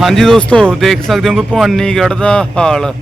ਹਾਂਜੀ ਦੋਸਤੋ, ਦੇਖ ਸਕਦੇ ਹੋ ਕਿ ਭਵਾਨੀਗੜ੍ਹ ਦਾ ਹਾਲ,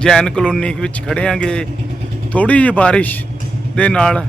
ਜੈਨ ਕਲੋਨੀ ਵਿੱਚ ਖੜਿਆਂਗੇ ਥੋੜੀ ਜਿਹੀ ਬਾਰਿਸ਼ ਦੇ ਨਾਲ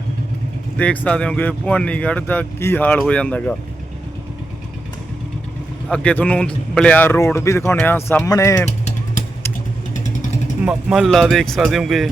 ਦੇਖ ਸਕਦੇ ਹੋਗੇ ਭਵਾਨੀਗੜ੍ਹ ਦਾ ਕੀ ਹਾਲ ਹੋ ਜਾਂਦਾਗਾ ਅੱਗੇ ਤੁਹਾਨੂੰ ਬਲਿਆਰ ਰੋਡ ਵੀ ਦਿਖਾਉਣੇ ਆ, ਸਾਹਮਣੇ ਮਹੱਲਾ ਦੇਖ ਸਕਦੇ ਹੋਗੇ।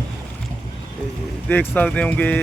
ਦੇਖ ਸਕਦੇ ਹੋਗੇ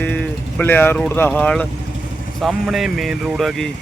ਬਲਿਆਰ ਰੋਡ ਦਾ ਹਾਲ, ਸਾਹਮਣੇ ਮੇਨ ਰੋਡ ਹੈਗੀ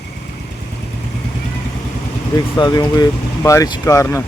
ਦੇਖ ਸਕਦੇ ਹੋਗੇ ਬਾਰਿਸ਼ ਕਾਰਨ।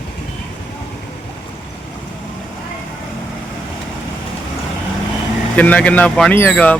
ਕਿੰਨਾ ਕਿੰਨਾ ਪਾਣੀ ਹੈਗਾ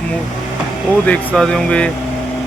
ਉਹ ਦੇਖ ਸਕਦੇ ਹੋਗੇ,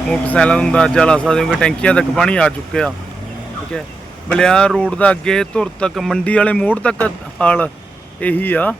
ਮੋਟਰਸਾਈਕਲਾਂ ਦਾ ਅੰਦਾਜ਼ਾ ਲਾ ਸਕਦੇ ਹੋਗੇ, ਟੈਂਕੀਆਂ ਤੱਕ ਪਾਣੀ ਆ ਚੁੱਕਿਆ। ਠੀਕ ਹੈ। ਬਲਿਆਰ ਰੋਡ ਦਾ ਅੱਗੇ ਧੁਰ ਤੱਕ, ਮੰਡੀ ਵਾਲੇ ਮੋੜ ਤੱਕ ਹਾਲ ਇਹੀ ਆ।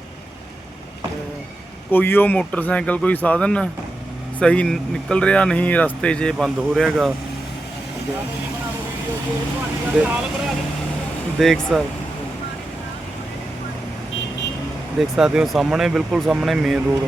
ਕੋਈ ਉਹ ਮੋਟਰਸਾਈਕਲ, ਕੋਈ ਸਾਧਨ ਸਹੀ ਨਿਕਲ ਰਿਹਾ ਨਹੀਂ, ਰਸਤੇ 'ਚ ਬੰਦ ਹੋ ਰਿਹਾਗਾ ਦੇ- ਦੇਖ ਸਕ ਦੇਖ ਸਕਦੇ ਹੋ ਸਾਹਮਣੇ ਬਿਲਕੁਲ ਸਾਹਮਣੇ ਮੇਨ ਰੋਡ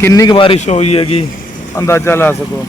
ਕਿੰਨੀ ਕੁ ਬਾਰਿਸ਼ ਹੋਈ ਹੈਗੀ? ਅੰਦਾਜ਼ਾ ਲਾ ਸਕੋ।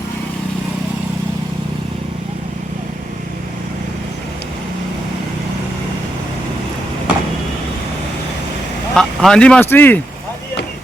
ਹਾਂਜੀ ਮਾਸਟਰ ਜੀ। ਹਾਂਜੀ ਹਾਂਜੀ।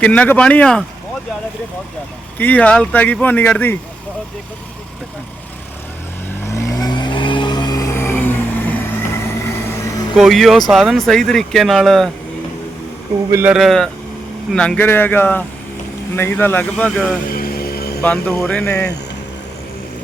ਕਿੰਨਾ ਕੁ ਪਾਣੀ ਆ? ਬਹੁਤ ਜ਼ਿਆਦਾ ਵੀਰੇ ਬਹੁਤ ਜ਼ਿਆਦਾ। ਕੀ ਹਾਲਤ ਹੈਗੀ ਭਵਾਨੀਗੜ੍ਹ ਦੀ? ਬਹੁਤ ਦੇਖੋ ਤੁਸੀਂ ਕੋਈ ਉਹ ਸਾਧਨ ਸਹੀ ਤਰੀਕੇ ਨਾਲ ਟੂ ਵੀਲਰ ਲੰਘ ਰਿਹਾਗਾ, ਨਹੀਂ ਤਾਂ ਲਗਭਗ ਬੰਦ ਹੋ ਰਹੇ ਨੇ।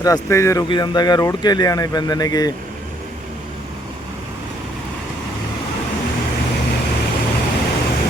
ਰਸਤੇ 'ਚ ਰੁਕ ਜਾਂਦਾਗਾ ਰੋੜ ਕੇ ਲਿਆਣੇ ਪੈਂਦੇ ਨੇਗੇ।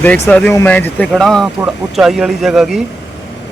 ਦੇਖ ਸਕਦੇ ਹੋ ਮੈਂ ਜਿੱਥੇ ਖੜਾ ਥੋੜਾ ਉਚਾਈ ਵਾਲੀ ਜਗ੍ਹਾ ਗਈ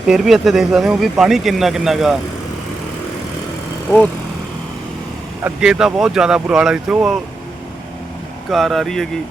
ਫਿਰ ਵੀ ਇੱਥੇ ਦੇਖ ਸਕਦੇ ਹੋ ਵੀ ਪਾਣੀ ਕਿੰਨਾ ਕਿੰਨਾ ਗਾ। ਉਹ ਅੱਗੇ ਤਾਂ ਬਹੁਤ ਜ਼ਿਆਦਾ ਬੁਰਾ ਹਾਲ ਹੈ ਇੱਥੇ, ਉਹ ਕਾਰ ਆ ਰਹੀ ਹੈਗੀ।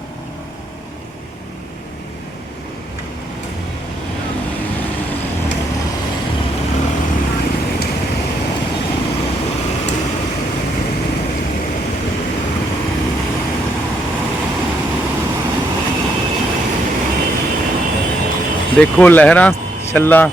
ਦੇਖੋ ਲਹਿਰਾਂ, ਛੱਲਾਂ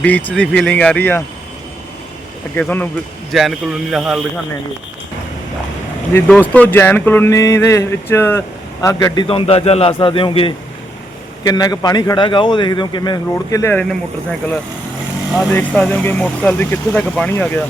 ਬੀਚ ਦੀ ਫੀਲਿੰਗ ਆ ਰਹੀ ਆ। ਅੱਗੇ ਤੁਹਾਨੂੰ ਜੈਨ ਕਲੋਨੀ ਦਾ ਹਾਲ ਦਿਖਾਉਂਦੇ ਆਂਗੇ ਜੀ। ਦੋਸਤੋ, ਜੈਨ ਕਲੋਨੀ ਦੇ ਵਿੱਚ ਆ ਗੱਡੀ ਤੋਂ ਅੰਦਾਜ਼ਾ ਲਾ ਸਕਦੇ ਹੋਗੇ। ਕਿੰਨਾ ਕੁ ਪਾਣੀ ਖੜਾ ਹੈਗਾ, ਉਹ ਦੇਖਦੇ ਹੋ ਕਿਵੇਂ ਰੋੜ ਕੇ ਲਿਆ ਰਹੇ ਨੇ ਮੋਟਰਸਾਈਕਲ। ਆ ਦੇਖ ਸਕਦੇ ਹੋਗੇ, ਮੋਟਰਸਾਈਕਲ ਦੀ ਕਿੱਥੇ ਤੱਕ ਪਾਣੀ ਆ ਗਿਆ।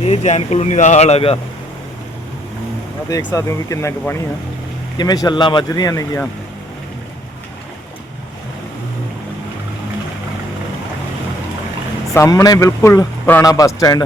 ਇਹ ਜੈਨ ਕਲੋਨੀ ਦਾ ਹਾਲ ਹੈਗਾ। ਆ ਦੇਖ ਸਕਦੇ ਹੋ ਵੀ ਕਿੰਨਾ ਕੁ ਪਾਣੀ ਆ। ਕਿਵੇਂ ਛੱਲਾਂ ਵੱਜ ਰਹੀਆਂ ਨੇ ਨੇਗੀਆਂ। ਸਾਹਮਣੇ ਬਿਲਕੁਲ ਪੁਰਾਣਾ ਬੱਸ ਸਟੈਂਡ।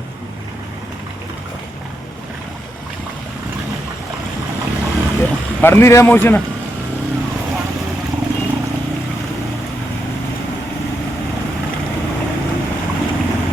ਫੜ ਨਹੀਂ ਰਿਹਾ ਮੋਸ਼ਨ।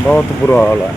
ਬਹੁਤ ਬੁਰਾ ਹਾਲ ਹੈ।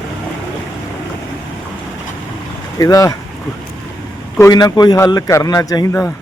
ਇਹਦਾ ਕੋਈ ਨਾ ਕੋਈ ਹੱਲ ਕਰਨਾ ਚਾਹੀਦਾ,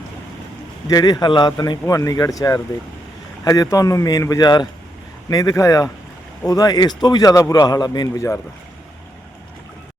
ਜਿਹੜੇ ਹਾਲਾਤ ਨੇ ਭਵਾਨੀਗੜ੍ਹ ਸ਼ਹਿਰ ਦੇ। ਹਜੇ ਤੁਹਾਨੂੰ ਮੇਨ ਬਾਜ਼ਾਰ ਨਹੀਂ ਦਿਖਾਇਆ। ਉਹਦਾ ਇਸ ਤੋਂ ਵੀ ਜ਼ਿਆਦਾ ਬੁਰਾ ਹਾਲ ਆ ਮੇਨ ਬਾਜ਼ਾਰ ਦਾ।